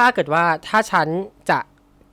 ถ้าเกิดว่าถ้าฉันจะ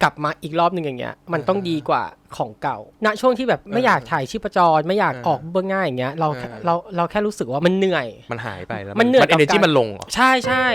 กลับมาอีกรอบหนึ่งอย่างเงี้ย มันต้องดีกว่าของเก่า ณ ช่วงที่แบบไม่อยากถ่ายชีพจร ไม่อยากเออออกเบื้องหน้าอย่างเงี้ย เราเออเราเราแค่รู้สึกว่ามันเหนื่อย มันหายไปแล้ว มันเหนื่อยมันกับเอเนจีการมันลงเหรอใช่ใช่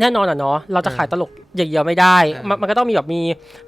แน่นอนอะเนาะ เราจะขายตลกอย่างเดียวไม่ได้เออมันมันก็ต้องมีแบบมี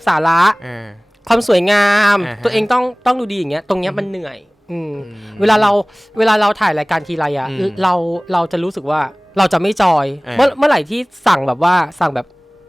สาระอ่าความสวยงามอ่าฮะตัวเองต้องต้องดูดีอย่างเงี้ย ตรงเนี้ยมันเหนื่อย อืมอืมเวลาเราเวลาเราถ่ายรายการทีไรอะอืมเราเราจะรู้สึกว่า เราจะไม่จอยเออเมื่อเมื่อไหร่ที่สั่งแบบว่าสั่งแบบ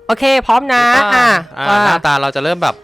โอเค พร้อมนะอะอ่าว่าหน้าตาเราจะเริ่มแบบ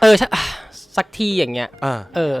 เออใช่อะสักทีอย่างเงี้ยอ่าเออ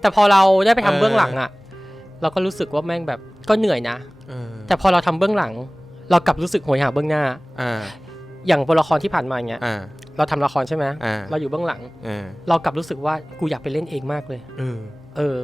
แต่พอเราได้ไปทำเออเบื้องหลังอะเราก็รู้สึกว่าแม่งแบบก็เหนื่อยนะเออแต่พอเราทำเบื้องหลัง เรากลับรู้สึกโหยหาเบื้องหน้าอ่าอย่างตัวละครที่ผ่านมาเงี้ยอ่าเราทำละครใช่ไหมอ่าเราอยู่เบื้องหลังอ่าเรากลับรู้สึกว่ากูอยากไปเล่นเองมากเลยเออเออ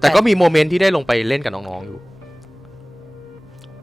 แต่ก็มีโมเมนต์ที่ได้ลงไปเล่นกับน้องๆอยู่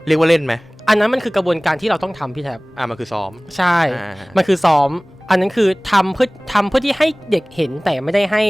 เรียกว่าเล่นไหมอันนั้นมันคือกระบวนการที่เราต้องทำพี่แทบอ่ามันคือซ้อม ใช่ อ่ามันคือซ้อม อันนั้นคือทำเพื่อทำเพื่อที่ให้เด็กเห็นแต่ไม่ได้ให้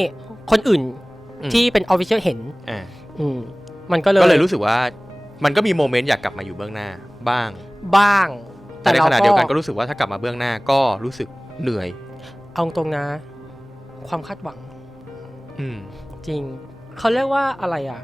คนอื่นอืม ที่เป็นออฟฟิเชียลเห็น อ่าอืมมันก็เลยก็เลยรู้สึกว่ามันก็มีโมเมนต์อยากกลับมาอยู่เบื้องหน้าบ้าง บ้าง แต่ในราขณะเดียวกันก็รู้สึกว่าถ้ากลับมาเบื้องหน้าก็รู้สึกเหนื่อย เอาตรงนะ ความคาดหวังอืม จริง เขาเรียกว่าอะไรอะ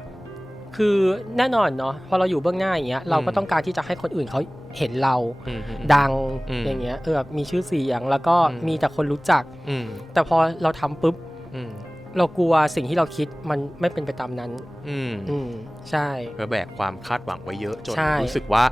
คือแน่นอนเนาะพอเราอยู่เบื้องหน้าอย่างเงี้ยเราก็ต้องการที่จะให้คนอื่นเขาเห็นเราอืมอืมดังอืมอย่างเงี้ยเออแบบมีชื่อเสียงแล้วก็อืมมีแต่คนรู้จักอืมแต่พอเราทำปุ๊บอืมเรากลัวสิ่งที่เราคิดมันไม่เป็นไปตามนั้น อืมอืมใช่ก็แบกความคาดหวังไว้เยอะจนใช่รู้สึกว่า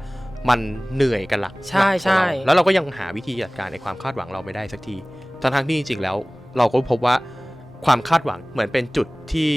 มันเหนื่อยกันหลักใช่หลักของใช่เราแล้วเราก็ยังหาวิธีจัดการในความคาดหวังเราไม่ได้สักทีทั้งทั้งๆที่จริงๆแล้ว เราก็พบว่าความคาดหวังเหมือนเป็นจุดที่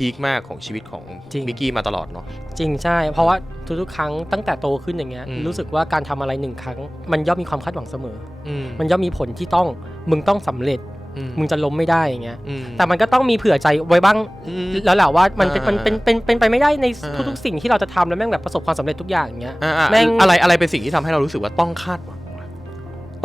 พีคมากของชีวิตของจริงมิกกี้มาตลอดเนาะ จริงใช่ เพราะว่าทุกๆครั้งตั้งแต่โตขึ้นอย่างเงี้ยอืม รู้สึกว่าการทำอะไรหนึ่งครั้ง มันย่อมมีความคาดหวังเสมอ อืมมันย่อมมีผลที่ต้องมึงต้องสำเร็จ อืมมึงจะล้มไม่ได้อย่างเงี้ยอืมแต่มันก็ต้องมีเผื่อใจไว้บ้าง อืม แล้วแหละว่ามันเป็นอ่ามัมันเป็นเป็นเป็นไปไม่ได้ในอ่า ทุกๆสิ่งที่เราจะทำแล้วแม่งแบบประสบความสำเร็จทุกอย่างอย่างเงี้ย อ่าอ่าแม่ง อะไรอะไรเป็นสิ่งที่ทำให้เรารู้สึกว่าต้องคาดหวังวะ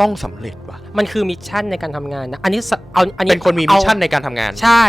ต้องสำเร็จวะมันคือมิชชั่นในการทำงานนะอันนี้สเอาอันนี้เป็นคนมีมิชชั่นในการทำงานใช่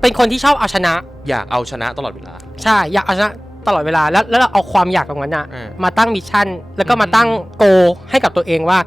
เป็นคนที่ชอบเอาชนะ อยากเอาชนะตลอดเวลา ใช่อยากเอาชนะตลอดเวลาแล้วแล้วเราเอาความอยากตรงนั้นอะอ่า มาตั้งมิชชั่น แล้วก็มาอืมตั้งโกให้กับตัวเองว่า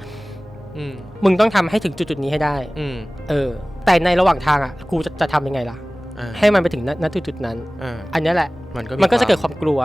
อืมมึงต้องทำให้ถึงจุดๆนี้ให้ได้ อืมเออ แต่ในระหว่างทางอะกูจะจะทำยังไงล่ะ อ่าให้มันไปถึงณณจุดจุดๆนั้น อ่าอันเนี้ยแหละ มันก็มันก็จะเกิดความกลัว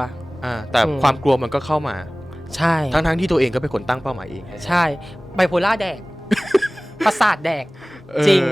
อ่า แต่อืม ความกลัวมันก็เข้ามา ใช่ ทั้งทั้งๆที่ตัวเองก็เป็นคนตั้งเป้าหมายเอง ใช่ไบโพล่าแดก ประสาทแดกเออ จริง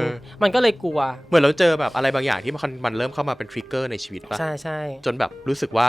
มันก็เลยกลัว เหมือนเราเจอแบบอะไรบางอย่างที่มันมันเริ่มเข้ามาเป็นทริกเกอร์ในชีวิตปะใช่ใช่จนแบบรู้สึกว่า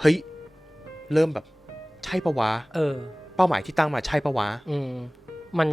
เฮ้ย เริ่มแบบใช่ปะวะ เออ เป้าหมายที่ตั้งมาใช่ปะวะ อืม มัน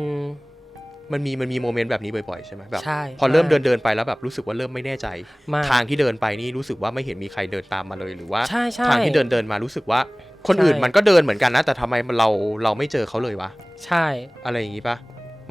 มันมีมันมีโมเมนต์แบบนี้บ่อยๆใช่ไหมแบบใช่พอเริ่มมากเดินเดินไปแล้วแบบรู้สึกว่าเริ่มไม่แน่ใจมากทางที่เดินไปนี่รู้สึกว่าไม่เห็นมีใครเดินตามมาเลยหรือว่าใช่ใช่ทางที่เดินเดินมารู้สึกว่า คนใช่อื่นมันก็เดินเหมือนกันนะ แต่ทำไมเราเราไม่เจอเขาเลยวะ ใช่ อะไรอย่างงี้ปะ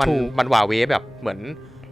มันถูกมันหวาเวแบบเหมือน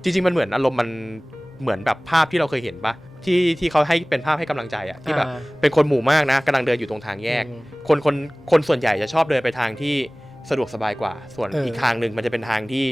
จริงๆมันเหมือนอารมณ์มันเหมือนแบบภาพที่เราเคยเห็นปะที่ที่เขาให้เป็นภาพให้กำลังใจอะที่แบบอ่า เป็นคนหมู่มากนะกำลังเดินอยู่ตรงทางแยก อืม คนคนคนส่วนใหญ่จะชอบเดินไปทางที่สะดวกสบายกว่า ส่วนเอออีอีกทางหนึ่งมันจะเป็นทางที่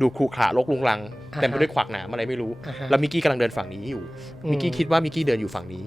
ดูขรุขระรกรุงรังอ่าฮะ เต็มไปด้วยขวากหนามอะไรไม่รู้ อ่าฮะแล้วมิกกี้กำลังเดินฝั่งนี้อยู่อืมิกกี้คิดว่ามิกกี้เดินอยู่ฝั่งนี้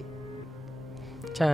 ใช่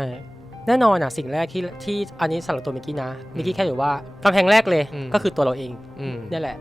แน่นอนอะสิ่งแรกที่ที่อันนี้สำหรับตัวมิกกี้นะมิกกี้แค่ถือว่ากำแพงแรกเลยอืม ก็คือตัวเราเองอืมนี่แหละ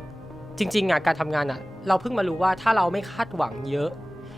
จริง ๆอะการทำงานอะ เราเพิ่งมารู้ว่าถ้าเราไม่คาดหวังเยอะ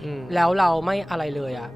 อืมแล้วเราไม่อะไรเลยอะ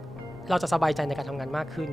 เราจะสบายใจในการทำงานมากขึ้น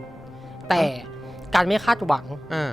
แต่การไม่คาดหวัง อ่า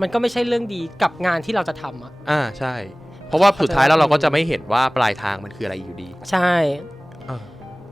มันก็ไม่ใช่เรื่องดีกับงานที่เราจะทำอะ อ่าใช่ เพราะว่าเข้าใจสุดท้ายแล้วเราก็อืมจะไม่เห็นว่าปลายทางมันคืออะไรอยู่ดี ใช่ อ่า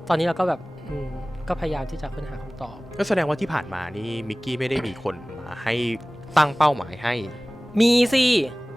ตอนนี้เราก็แบบอืมก็พยายามที่จะค้นหาคำตอบ ก็แสดงว่าที่ผ่านมานี่มิกกี้ไม่ได้มีคนมาให้ตั้งเป้าหมายให้ มีสิ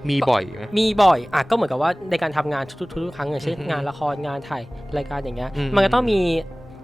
มีบ่อยไหม มีบ่อยอะก็เหมือนกับว่าในการทำงานทุกๆทุกๆครั้งอย่างเช่นอือฮึงานละครงานถ่ายรายการอย่างเงี้ย อืม มันก็ต้องมี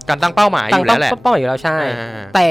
การตั้งเป้าหมายอตั้งยู่แล้วแหละเป้าหมายอยู่แล้วใช่ อ่า แต่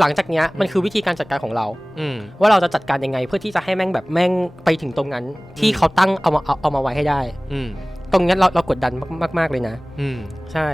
หลังจากเนี้ยมันคือวิธีการจัดการของเรา อืม ว่าเราจะจัดการยังไงเพื่อที่จะให้แม่งแบบแม่งไปถึงตรงนั้น ที่อืม เขาตั้งเอามาเอาเอามาไว้ให้ได้ อืม ตรงเนี้ยเราเรากดดันมากมากๆเลยนะ อืม ใช่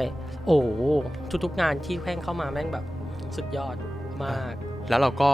โอ้โหทุกๆงานที่แพ่งเข้ามาแม่งแบบสุดยอดมาก แล้วเราก็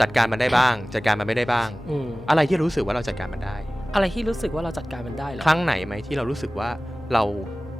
จัดการมันได้บ้าง จัดการมันไม่ได้บ้าง อืมอะไรที่รู้สึกว่าเราจัดการมันได้ อะไรที่รู้สึกว่าเราจัดการมันได้เหรอครั้งไหนไหมที่เรารู้สึกว่าเรา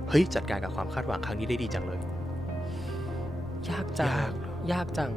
เฮ้ยจัดการกับความคาดหวังครั้งนี้ได้ดีจังเลย ยากจังยาก ยากจัง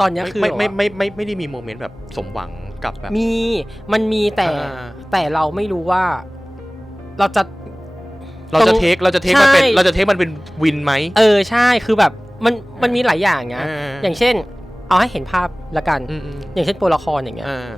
ตอนเนี้ยไม่คือไม่แบบไม่ว่าไม่ไม่ไม่ได้มีโมเมนต์แบบสมหวังกับแบบมีมันมีแต่อ่าแต่เราไม่รู้ว่า เราจะ เราตรจะงเทคเราจะเทคมันเป็นใช่ เราจะเทคมันเป็นวินไหมเออใช่คือแบบมันมันมีหลายอย่างนะ อ่า อย่างเช่น เอาให้เห็นภาพละกัน อืมอืมอย่างเช่นตัวละครอย่างเงี้ย อ่า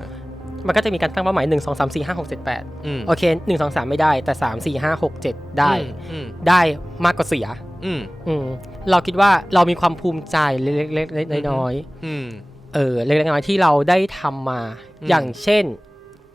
มันก็จะมีการตั้งเป้าหมายหนึ่งสองสามสี่ห้าหกเจ็ดแปดอืมโอเคหนึ่งสองสามไม่ได้แต่สามสี่ห้าหกเจ็ดได้ อืมได้มากกว่าเสีย อืม อืมเราคิดว่าเรามีความภูมิใจเล็กๆๆน้อยอืม ๆเออเล็กๆน้อยๆที่เราได้ทำมา อืม อย่างเช่น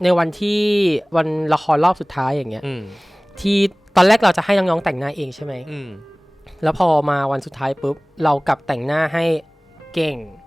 ในวันที่วันละครรอบสุดท้ายอย่างเงี้ย อืมที่ตอนแรกเราจะให้น้องๆแต่งหน้าเองใช่ไหม อืมแล้วพอมาวันสุดท้ายปุ๊บ เรากลับแต่งหน้าให้เก่งอืม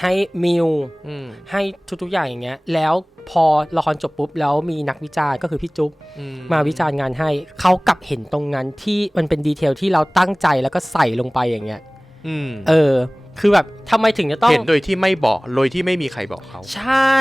ให้มิวอืมให้ทุกๆอย่างอย่างเงี้ย แล้วพอละครจบปุ๊บแล้วมีนักวิจารณ์ก็คือพี่จุ๊บอืมาวิจารณ์งานให้เขากลับเห็นตรงนั้นที่มันเป็นดีเทลที่เราตั้งใจแล้วก็ใส่ลงไปอย่างเงี้ยอืมเออ คือแบบทำไมถึงจะต้องเห็นโดยที่ไม่บอกโดยที่ไม่มีใครบอกเขาใช่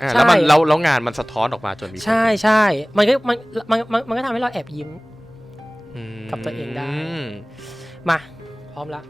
อ่าใช่แล้วมันแล้วแล้วงานมันสะท้อนออกมาจนมีคนใช่เห็นใช่มันก็มันมันมันมันก็ทำให้เราแอบยิ้มอืมกับตัวเองได้มาพร้อมละ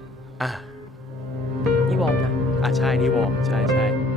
อะนี่ วอร์มนะอะใช่นี่วอร์มใช่ใช่